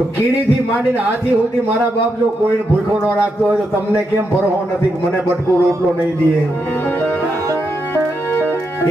તો કીડીથી માંડીને હાથી સુધી મારા બાપ જો કોઈને ભૂખો ન રાખતો હોય તો તમને કેમ ભરવો નથી મને બટકો રોટલો નહીં દે?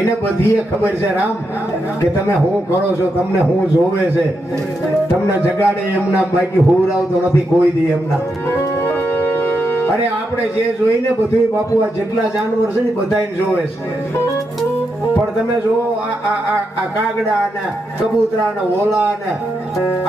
એને બધી ખબર છે રામ કે તમે શું કરો છો, તમને શું જોવે છે. તમને જગાડે એમના બાકી હોવરાવતો નથી, કોઈ દી એમના. અરે આપણે જે જોઈને બધું બાપુ આ જેટલા જાનવર છે ને બધાને જોવે છે. પણ તમે જો આ આ કાગડા ને કબૂતરા ને ઓલા ને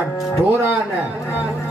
આ ઢોરા ને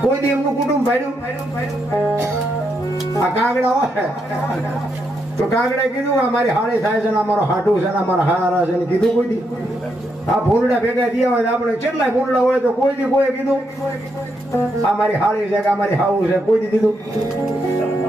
કોઈ દી એમનું કુટુંબ ભાડ્યું? આ કાગડા હોય. તો કાગડા કીધું, આ મારી હાળી થાય છે અમારો હાટું છે અમારા હારા છે કીધું કોઈ દી. આ ભૂંડડા ભેગા થયા હોય આપણે કેટલાય ભૂંડા હોય તો કોઈ દી કોઈ કીધું, આ મારી હાળી છે કે અમારી હાવું છે કોઈ દી કીધું.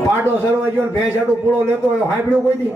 પાડો સરવા ગયો ભેંસ હાટું પૂળો લેતો હોય, હાંભળ્યું કોઈ દી?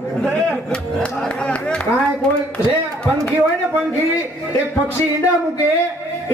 કાંઈ કોઈ છે પંખી હોય ને પંખી, એક પક્ષી ઈંડા મૂકે,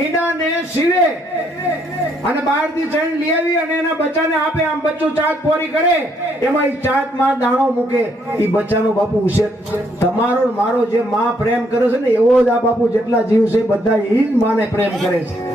ઈંડાને સીવે અને બહારથી ચણ લઈ આવી અને એના બચ્ચાને આપે, આમ બચ્ચું ચાત પોરી કરે, એમાં એ ચાતમાં દાણો મૂકે. એ બચ્ચાનો બાપુ ઉછેર. તમારો મારો જે માં પ્રેમ કરે છે ને, એવો જ આ બાપુ જેટલા જીવ છે, બધા એ જ માને પ્રેમ કરે છે.